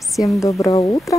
Всем доброе утро.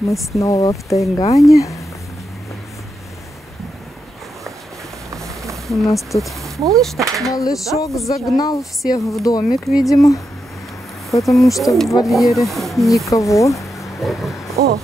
Мы снова в Тайгане. У нас тут Малыш такой. малышок загнал всех в домик, видимо. Потому что в вольере никого. О,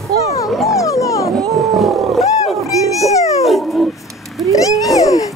Привет! Привет!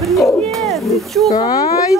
привет! Ты Чука, Кай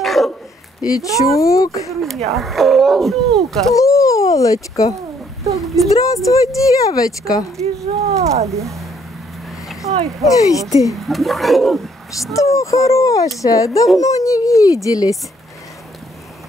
и Чук. друзья. Чука. Лолочка. Здравствуй, девочка. бежали. Ай, Ай ты. Что хорошая? Давно не виделись.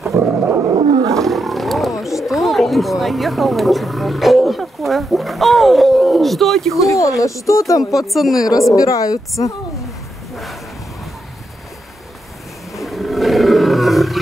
О, что такое? наехал на Чука. Что такое? Ау, что эти хулиганы? Что там пацаны разбираются?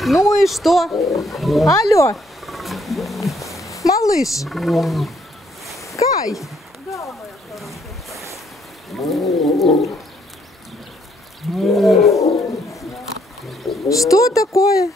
Ну и что? Алло, малыш, Кай, что такое?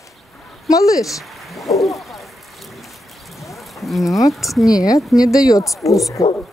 Малыш? Вот, нет, не дает спуску.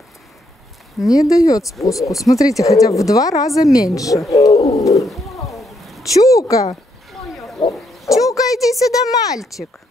Не дает спуску. Смотрите, хотя в два раза меньше. Чука! Чука, иди сюда, мальчик.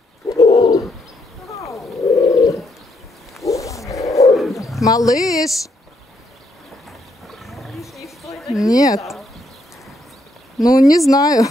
Малыш. Нет. Ну, не знаю.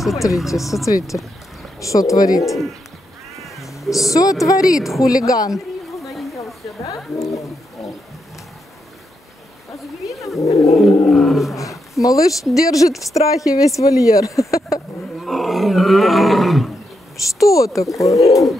Смотрите, смотрите, что творит. Что творит хулиган? Малыш держит в страхе весь вольер. Что такое?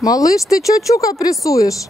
Малыш, ты чё чука прессуешь?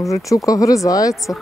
Уже чука грызается.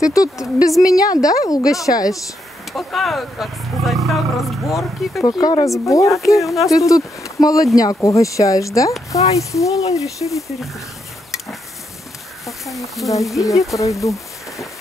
Ты тут без меня, да, угощаешь? Пока, как сказать, там разборки какие-то Пока разборки. непонятные. У нас Ты тут тут молодняк угощаешь, да? Кай с Лолой решили перекусить. Пока никто не Дайте я видит. пройду.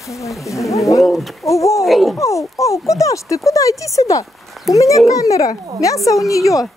Давайте. Оу, оу, оу, оу, куда ж ты? Куда? Иди сюда. У меня камера. Мясо у нее.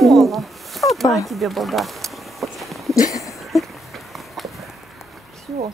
Лола, Опа. на тебе бога. Все,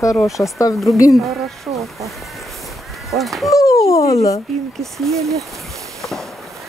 Хорош, оставь другим. хорошо. Ой, Лола, спинки съели.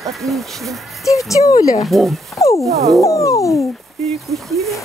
Отлично. оу. Перекусили.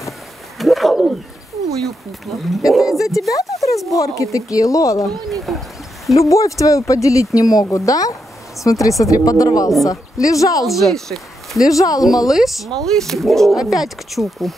Ой, упукла. Это из-за тебя тут разборки такие, Лола? Любовь твою поделить не могут, да? Смотри, смотри, подорвался. Лежал же. Лежал малыш. Малышек пришел. Опять к чуку.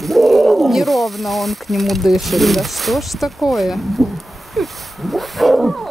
Неровно он к нему дышит. Да что ж такое? Что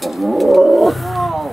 ты? Ау.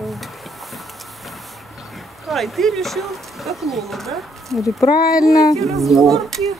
Кай, ты решил, как Лола, да? Правильно. Разборки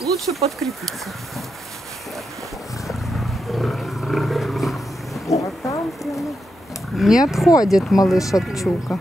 лучше подкрепиться. А там прямо... Не отходит малыш от чука.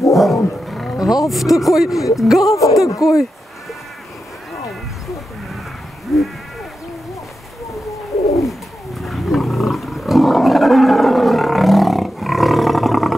Гав такой, гав такой.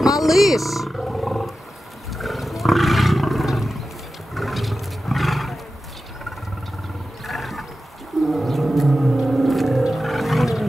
Малыш!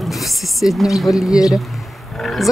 В соседнем вольере.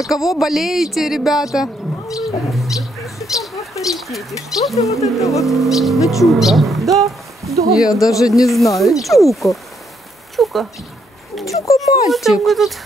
За кого болеете, ребята? Что за вот это вот? на чука. Да. да. Я даже не знаю. Чука. Чука. Чука мальчик. Что этот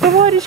товарищ?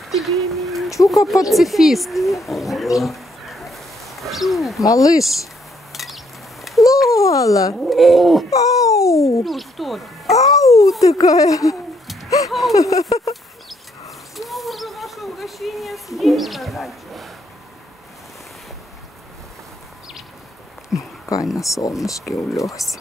Чука пацифист. Чука. Малыш. Лола. Ау. Ну? Ау такая. Ау возвращение с. Кай на солнышке улегся.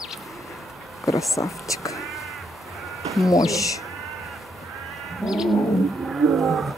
Красавчик. Мощь. А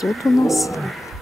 тут у нас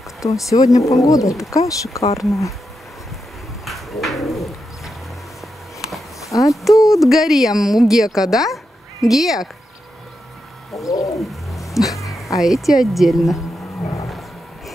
кто? Сегодня погода такая шикарная. А тут гарем у Гека, да? Гек! а эти отдельно.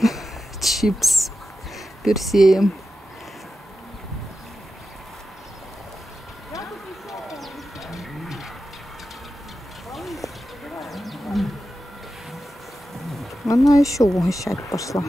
Чипс персеем. Она еще угощать пошла.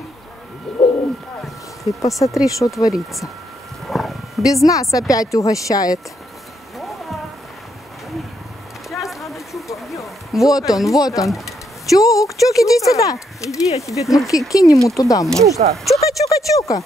Ты посмотри, что творится. Без нас опять угощает. Вот он, вот он. Чук, Чук, иди Чука. сюда. Иди, я тебе ну, кинь ему туда, может. Чука. Чука, Чука, Чука.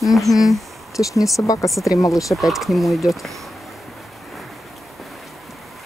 Угу. Ты ж не собака, смотри, малыш опять к нему идет.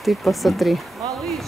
Ты посмотри. Малыш.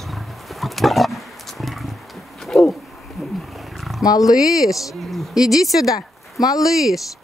Малыш, иди сюда. Малыш.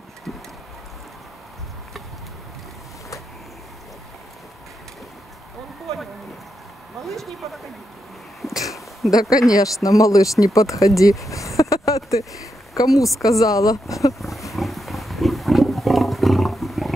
Он понял. Малыш не подходи. Да, конечно, малыш, не подходи. Ты кому сказала?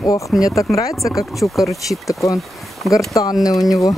Ох, мне так нравится, как Чука рычит. Такой он гортанный у него.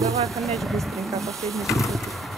Давай хомяч быстренько, а последний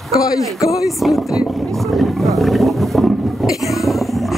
Кай, кай, смотри.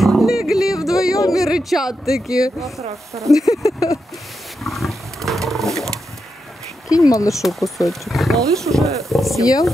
Ну, Легли вдвоем и рычат такие. Два трактора. Дам малышу кусочек. Малыш уже съел.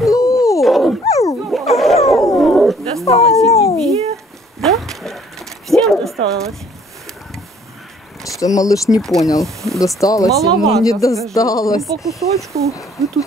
Ну, досталось и тебе. Да? Всем досталось. Что малыш не понял, досталось Маловато, ему, не досталось. Ну, по кусочку, тут,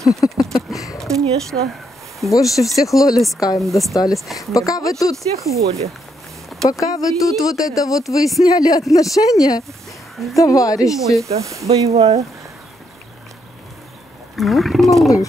конечно. Больше всех Лоли с Каем достались. Нет, Пока вы тут... всех Лоли. Пока Извините. вы тут вот это вот выясняли отношения, товарищи. Боевая. Вот малыш.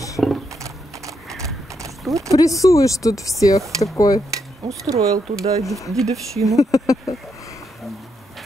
Что? Прессуешь тут всех такой. Устроил туда дедовщину.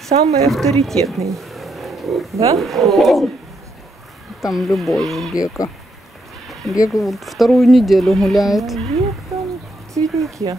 Самый авторитетный. Да? Там любой же Гека. Гека вот вторую неделю гуляет. Ну, Гек там в цветнике.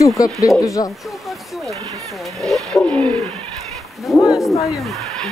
Щука прибежал. Щука все уже Давай оставим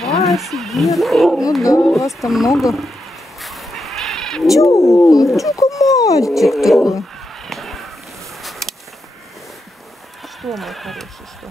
вас, детку. Ну да, у вас там много. Чука, чука мальчик такой. Что, мой хороший, что?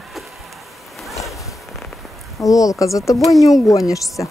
Лолка, за тобой не угонишься.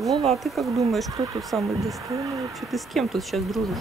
Лола, а ты как думаешь, кто тут самый достойный вообще? Ты с кем тут сейчас дружишь?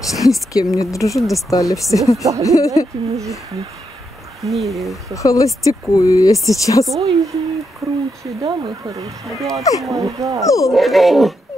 Ни с кем не дружу, достали все. Достали, да, мужики. Меряю. Холостякую я сейчас. Кто из них круче, да, мой хороший? Да, ты мой, да.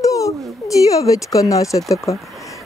Да, девочка наша такая.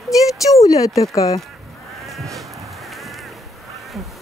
Девчуля такая.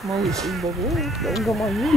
Малыш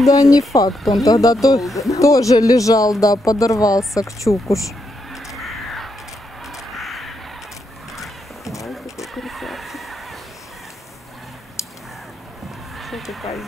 Да не факт, он тогда то, тоже лежал, да, подорвался к чукуш.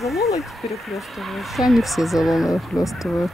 Залола эти перехлестываешь? Они все заломы выхлестывают.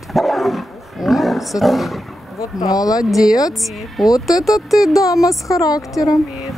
Вот Молодец. Вот, вот это ты дама с характером. Умеет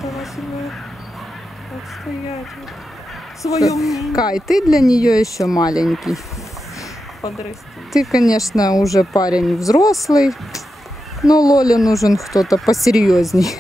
Кай, ты для нее еще маленький. Подрасти. Ты, конечно, уже парень взрослый, но Лоле нужен кто-то посерьезней.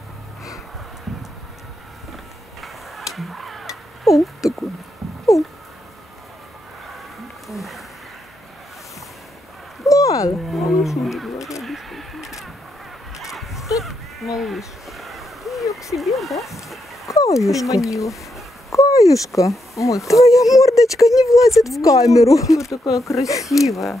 мордочка. Мой Твоя мордочка не влазит ну, в камеру. Ну, ты такая красивая.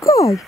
Кай.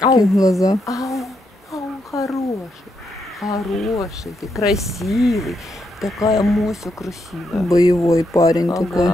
Ау. Какие глаза. Ау. Ау, хороший. Хороший ты, красивый. Такая Мося красивая. Боевой парень ага. такой.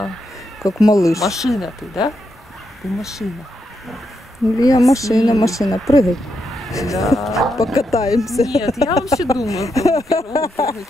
Как малыш. Машина ты, да? Ты машина. Я Красивый. машина, машина. Прыгай. Да. покатаемся. Нет, я вообще думаю.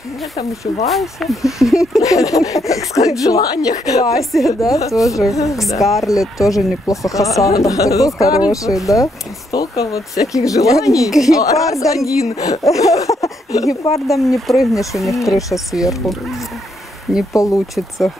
У меня там еще Вася. Как сказать, в желаниях. Вася, да, тоже. Да. Скарлетт тоже неплохо. Хасан там такой хороший, да. Столько вот всяких желаний, а Гепардом. один. Гепардом не прыгнешь, у них крыша сверху. Не получится.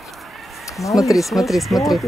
Смотри, смотри, смотри.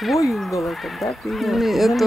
Твой угол это, да? Ты Нет,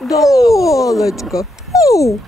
заметил, да? Да. Олочка. Оу.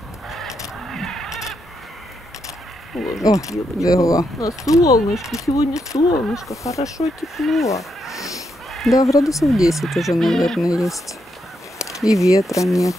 О, легла. На солнышке, сегодня солнышко, хорошо, тепло. Да, градусов 10 уже, наверное, есть. И ветра нет.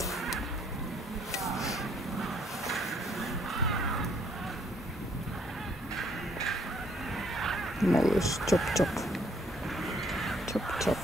Малыш, чоп-чоп. Чоп-чоп.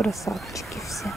Красавчики все.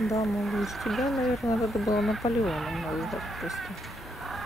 Да, малыш, тебя, наверное, надо было Наполеоном назвать просто.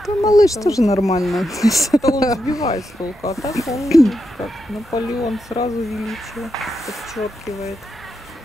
Да малыш тоже нормально. Это он сбивает с толку, а так он как Наполеон сразу величие подчеркивает.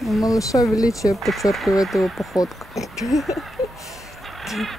У малыша величие подчеркивает его походка.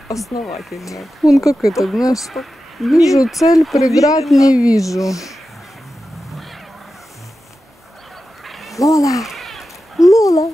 Основательно. Он как это, знаешь, вижу цель, преград не вижу. Лола! Лола!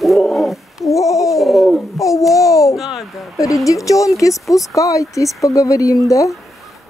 Воу! О, воу! Да, да. Говорит, девчонки, спускайтесь, поговорим, да?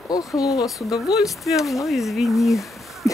Ох, Лола, с удовольствием, но извини.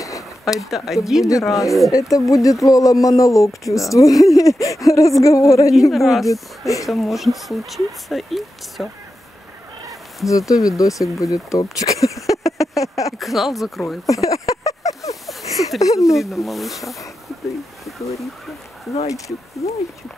А это один будет- раз. Это будет Лола монолог, чувствую. Разговора не Один раз будет. это может случиться и все. Зато видосик будет топчик. И канал закроется. Смотри, смотри на малыша. Смотри, как говорится. Зайчик, зайчик.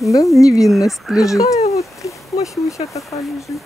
Да, невинность лежит. Какая вот Масюся такая лежит.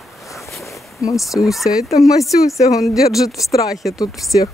Масюся, это Масюся, он держит в страхе тут всех.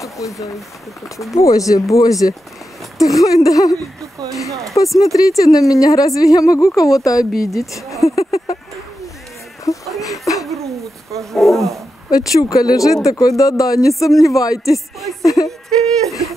Такой Бозе, Бозе. Такой, да. Посмотрите на меня, разве я могу кого-то обидеть? А Чука лежит такой, да-да, не сомневайтесь.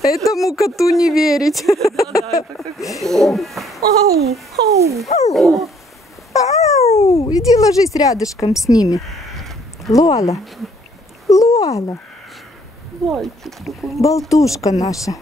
Этому коту не верить. Ау, ау. Ау, иди ложись рядышком с ними. Лола, Лола, Зайчик такой. болтушка наша.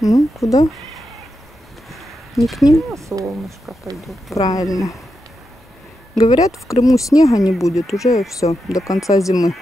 Ну, куда? Не к ним? На солнышко пойдет. Правильно. Говорят, в Крыму снега не будет уже все, до конца зимы.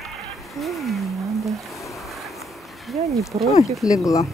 Я не Ой, против. легла.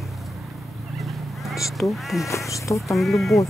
Что там? Что там, любовь?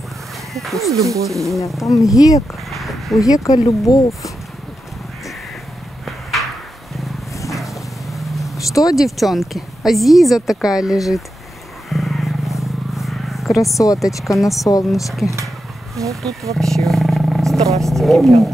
Пустите любовь? меня. Там Гек. У Гека любовь. Что, девчонки? Азиза такая лежит. Красоточка на солнышке. Ну тут вообще страсти, ребят.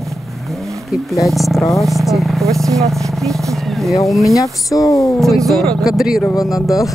Киплять страсти. Так, 18 плюс, ну, смотри. Я, у меня все Цензура, да? кадрировано, да. Ага,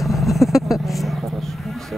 ну хорошо. Все.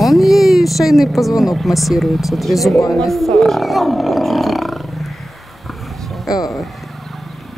Он ей шейный позвонок массирует, смотри, зубами. Массаж.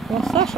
Массаж.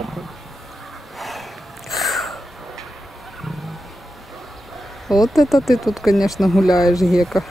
Вот это ты тут, конечно, гуляешь, Гека.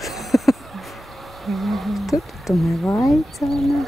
Кто тут умывается у нас?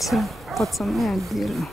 Все, пацаны отдельно.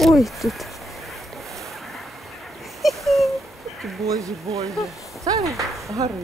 Ой, тут. бозі, бозі. Це гори.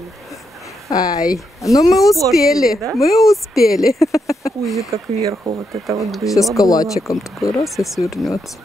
Ай, ну мы Испортили, успели, да? мы успели. Пузика кверху вот это вот было. Сейчас было. калачиком такой раз и свернется.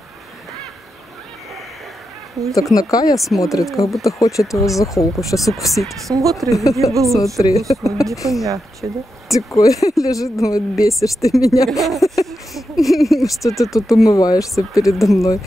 Так на Кая смотрит, как будто хочет его за холку сейчас укусить. Смотри, где бы лучше Смотри. где помягче, да? Такой лежит, думает, бесишь ты меня. Что ты тут умываешься передо мной.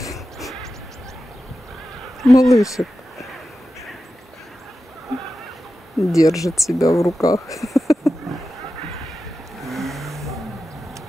Малышек. Держит себя в руках.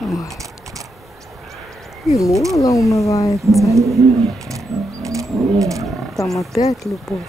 Ой. И Лола умывается. Там опять любовь.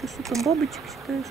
Ты что там бабочек считаешь?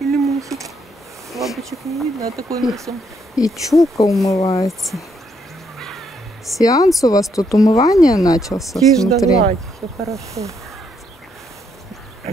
Или мусор? Бабочек не видно, а такой носом. И Чука умывается. Сеанс у вас тут умывания начался, Тишь смотри. да гладь, все хорошо.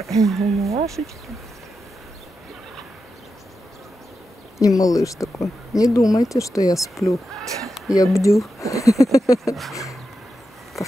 Умывашечки. И малыш такой. Не думайте, что я сплю. Я бдю. Вот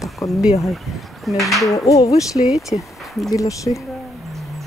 так вот бегай. Между... О, вышли эти беляши.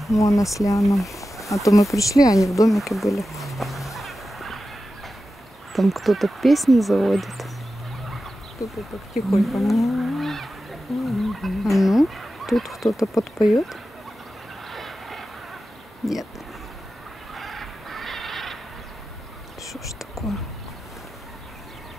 Мона с Лианом. А то мы пришли, они в домике были. Там кто-то песни заводит. Кто-то так тихонько. А ну, тут кто-то подпоет? Нет. Что ж такое?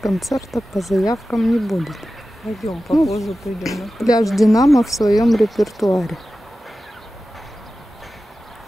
Концерта по заявкам не будет. Пойдем, по Ну, на Пляж Динамо в своем репертуаре.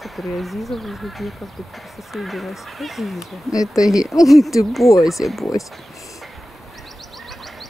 Смотри, Азиза возле где как бы присоединилась. Азиза. Это я. Ой, ты бойся, бойся.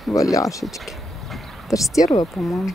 Валяшечки. Это ж стерва, по-моему.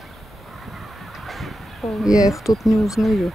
Я их тут не узнаю.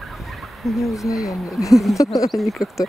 не узнаем. Они как-то,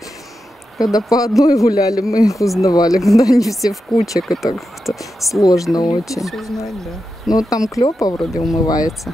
когда по одной гуляли, мы их узнавали. Когда они все в кучек, это как-то сложно очень. Все знать, да. Ну, там Клёпа вроде умывается.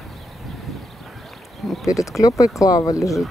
А Перед Клёпой Клава лежит.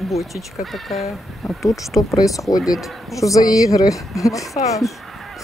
Бочечка такая. А тут что происходит? Что за игры? Массаж.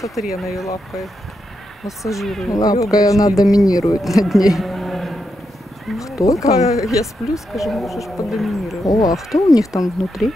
Смотри, она ее лапкой массажирует. Лапкой она доминирует над ней. Ну, Кто Пока я сплю, скажи, можешь подоминировать. О, а кто у них там внутри?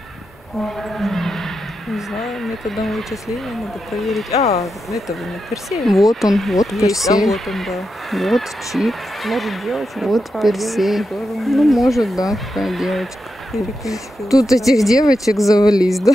Не знаю, методом вычисления надо проверить. А, этого нет, Персея. Вот он, вот Есть, а Персей. вот он, да. Вот Чип. Может, девочка Вот какая, Персей. Ну, может, да, такая девочка. переклички Тут устраивают. этих девочек завались, да?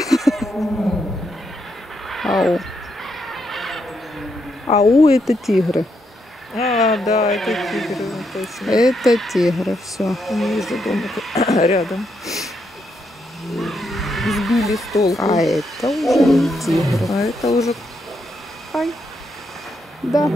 Ау. Ау, это тигры. А, да, это тигры, точно. Это тигры, все. Они из-за дома рядом. Сбили с толку. А это уже не тигры. А это уже Кай. Да,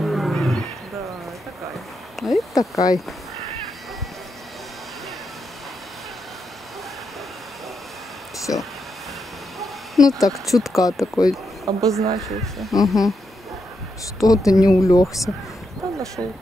Да, это Кай. а это Кай. Все. Ну так, чутка такой. Обозначился. Ага. Что ты не улегся? Там нашел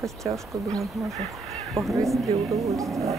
костяшку, думаю, можно погрызть для удовольствия.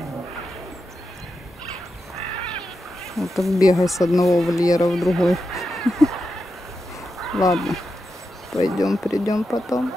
Вот так бегай с одного вольера в другой. Ладно. Пойдем, придем потом.